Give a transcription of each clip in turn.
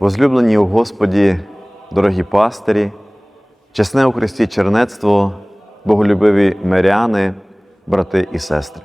Возлюблені у Господі, дорогі пастирі, чесне у Христі чернецтво, боголюбиві миряни, брати і сестри.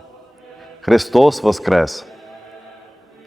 Христос Воскрес!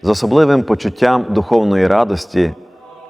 З особливим почуттям духовної радості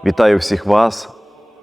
вітаю всіх вас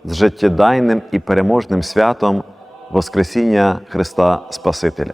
з життєдайним і переможним святом Воскресіння Христа Спасителя.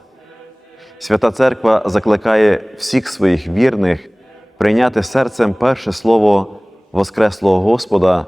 Свята Церква закликає всіх своїх вірних прийняти серцем перше слово Воскреслого Господа,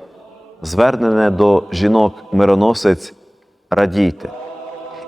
звернене до жінок-мироносець радійте,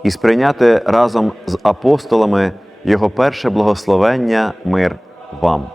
і сприйняти разом з апостолами Його перше благословення мир вам.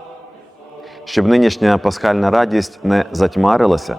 Щоб нинішня пасхальна радість не затьмарилася,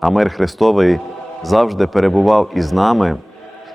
а мир Христовий завжди перебував із нами,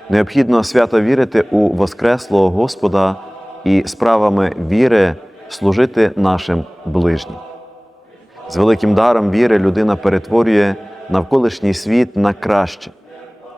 необхідно свято вірити у Воскреслого Господа і справами віри служити нашим ближнім. З великим даром віри людина перетворює навколишній світ на краще,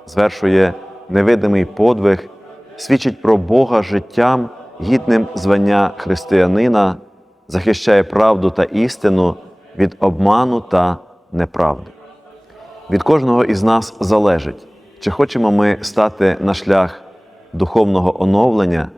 звершує невидимий подвиг, свідчить про Бога життям, гідним звання християнина, захищає правду та істину від обману та неправди. Від кожного із нас залежить, чи хочемо ми стати на шлях духовного оновлення,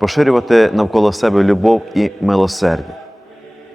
поширювати навколо себе любов і милосердя.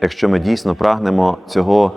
Якщо ми дійсно прагнемо цього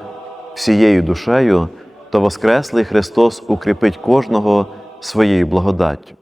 всією душею, то Воскреслий Христос укріпить кожного своєю благодаттю,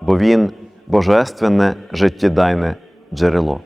бо Він божественне життєдайне джерело.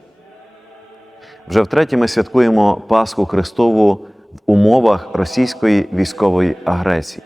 Вже втретє ми святкуємо Пасху Христову в умовах російської військової агресії,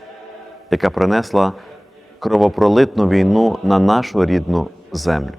яка принесла кровопролитну війну на нашу рідну землю.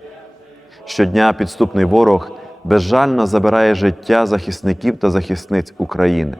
Щодня підступний ворог безжально забирає життя захисників та захисниць України,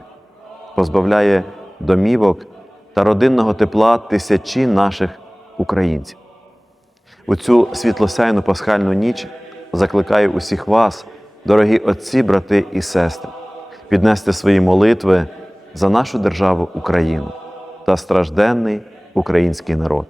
позбавляє домівок та родинного тепла тисячі наших українців. У цю світлосяйну пасхальну ніч закликаю усіх вас, дорогі отці, брати і сестри, піднести свої молитви за нашу державу Україну та стражденний український народ,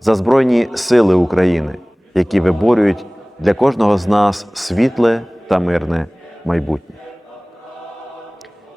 за Збройні сили України, які виборюють для кожного з нас світле та мирне майбутнє.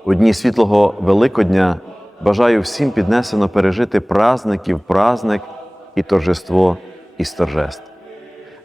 У дні світлого Великодня бажаю всім піднесено пережити празників, празник і торжество із торжеств.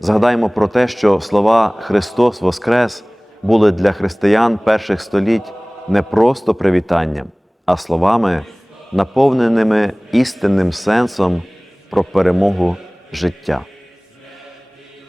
Згадаємо про те, що слова Христос Воскрес були для християн перших століть не просто привітанням, а словами, наповненими істинним сенсом про перемогу життя.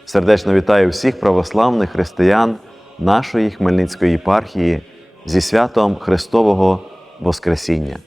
Сердечно вітаю всіх православних християн нашої Хмельницької єпархії зі святом Христового Воскресіння,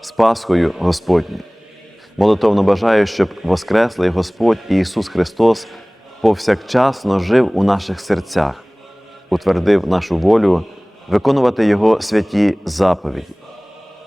з Пасхою Господню. Молитовно бажаю, щоб Воскреслий Господь Ісус Христос повсякчасно жив у наших серцях, утвердив нашу волю виконувати Його святі заповіді,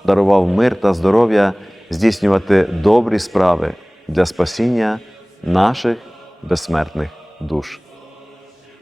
дарував мир та здоров'я здійснювати добрі справи для спасіння наших безсмертних душ.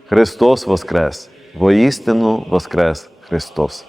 Христос Воскрес! Воістину Воскрес Христос!